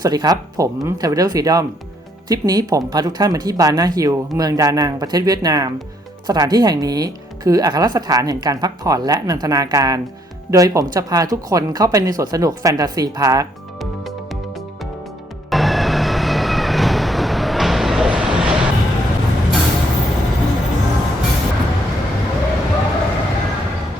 สวัสดีครับ ผมทวิเดอร์ฟรีดอมทริปนี้ผมพาทุกท่านมาที่บานาฮิลเมืองดานังประเทศเวียดนาม สถานที่แห่งนี้คืออัครสถานแห่งการพักผ่อนและนันทนาการ โดยผมจะพาทุกคนเข้าไปในสวนสนุกแฟนตาซีพาร์ค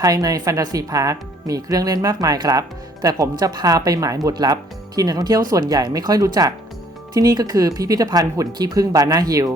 ภายในแฟนตาซีพาร์คมีเครื่องเล่นมากมายครับ แต่ผมจะพาไปหมายหมุดลับ ที่นักท่องเที่ยวส่วนใหญ่ไม่ค่อยรู้จัก ที่นี่ก็คือพิพิธภัณฑ์หุ่นขี้ผึ้งบานาฮิล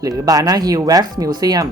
หรือบานาฮิลแว็กซ์มิวเซียม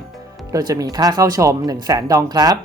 โดยจะมีค่าเข้าชม 1 0 0 0 0แสนดองครับ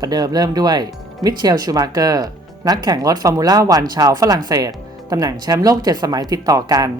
ประเดิมเริ่มด้วยมิเชลชูมาเกอร์นักแข่งรถฟอร์มูล่าวันชาวฝรั่งเศส ตำแหน่งแชมป์โลก 7 สมัยติดต่อกัน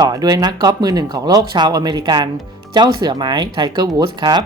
ต่อด้วยนักกอล์ฟมือหนึ่งของโลกชาวอเมริกัน เจ้าเสือไม้ไทเกอร์วูดส์ครับ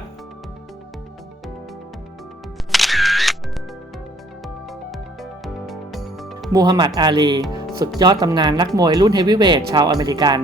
มูฮัมหมัดอาลี สุดยอดตำนานนักมวยรุ่นเฮฟวีเวทชาวอเมริกัน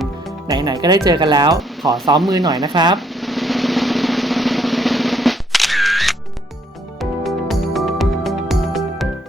ไหนๆก็ได้เจอกันแล้ว ขอซ้อมมือหน่อยนะครับ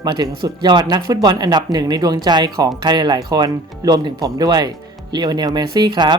มาถึงสุดยอดนักฟุตบอลอันดับหนึ่งในดวงใจของใครหลายๆคน รวมถึงผมด้วย ลีโอเนลเมซี่ครับ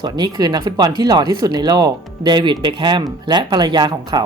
ส่วนนี้คือนักฟุตบอลที่หล่อที่สุดในโลก เดวิด เบคแฮม และภรรยาของเขา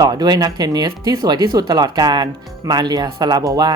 ต่อด้วยนักเทนนิสที่สวยที่สุดตลอดการ มาเรียสลาโบวา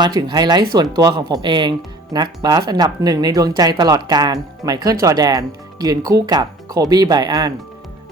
มาถึงไฮไลท์ส่วนตัวของผมเอง นักบาสอันดับหนึ่งในดวงใจตลอดการไมเคิลจอร์แดน ยืนคู่กับโคบีไบรอัน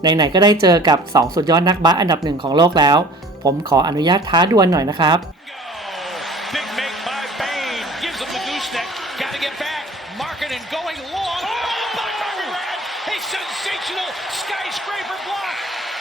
ไหนๆก็ได้เจอกับ 2 สุดยอดนักบาสอันดับหนึ่งของโลกแล้ว ผมขออนุญาตท้าดวลหน่อยนะครับ Big make by Bain. Gives him the gooseneck. Got to get back. Marking and going long. Oh, by Margaret. A sensational skyscraper block.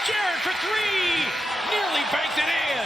Jared for three. Nearly banked it in.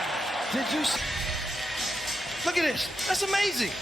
Did you see? Look at this. That's amazing.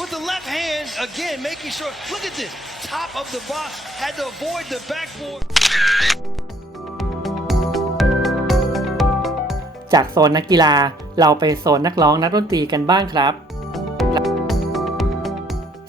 With the left hand, again, making sure. Look at this. Top of the box. Had to avoid the backboard. จากโซนนักกีฬาเราไปโซนนักร้องนักดนตรีกันบ้างครับ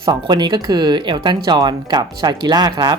สองคนนี้ก็คือเอลตันจอห์นกับชากิล่าครับ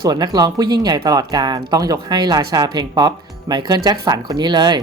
ส่วนนักร้องผู้ยิ่งใหญ่ตลอดการต้องยกให้ราชาเพลงป๊อปไมเคิลแจ็กสันคนนี้เลย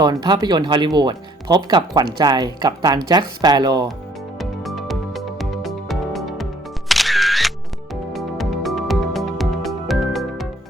ซนภาพยนตร์ฮอลลีวูดพบกับขวัญใจกับตันแจ็คสเปโร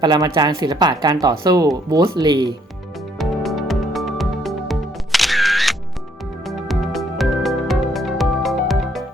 ปรมาจารย์ศิลปะการต่อสู้บูสลี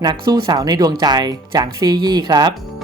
นักสู้สาวในดวงใจจางซี่ยี่ครับ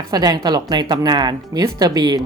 นักแสดงตลกในตำนานมิสเตอร์บีน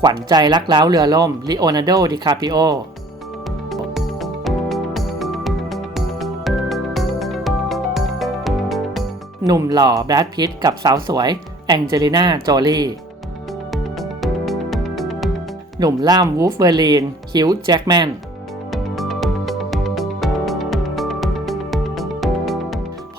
ขวัญใจรักเล้าวเรือล่มลิโอนาร์โด ดิคาปิโอ หนุ่มหล่อแบรดพิตกับสาวสวย แองเจลิน่า โจลีหนุ่มล่ามวูฟเวอร์ลีนฮิวจ์แจ็กแมน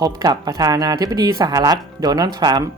พบกับประธานาธิบดีสหรัฐโดนัลด์ทรัมป์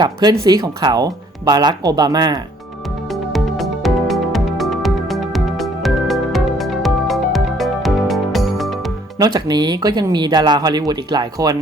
กับเพื่อนซีของเขา บารักโอบามา นอกจากนี้ก็ยังมีดาราฮอลลีวูดอีกหลายคน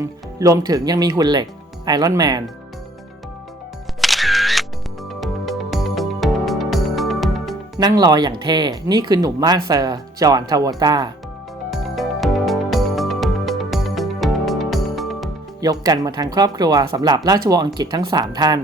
รวมถึงยังมีหุ่นเหล็กไอรอนแมนนั่งรออย่างเท่ นี่คือหนุ่มมาสเซอร์ จอห์นทาวต้า ยกกันมาทางครอบครัวสำหรับราชวงศ์อังกฤษทั้ง 3 ท่าน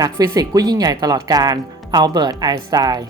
นักฟิสิกส์ผู้ยิ่งใหญ่ตลอดการอัลเบิร์ตไอน์สไตน์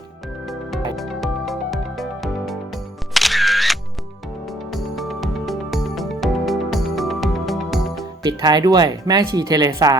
ปิดท้ายด้วยแม่ชีเทเลซา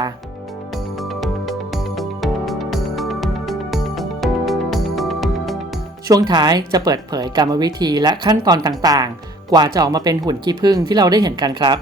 ช่วงท้ายจะเปิดเผยกรรมวิธีและขั้นตอนต่างๆ กว่าจะออกมาเป็นหุ่นขี้ผึ้งที่เราได้เห็นกันครับ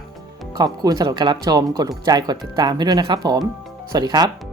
ขอบคุณสำหรับการรับชม กดถูกใจ กดติดตามให้ด้วยนะครับผม สวัสดีครับ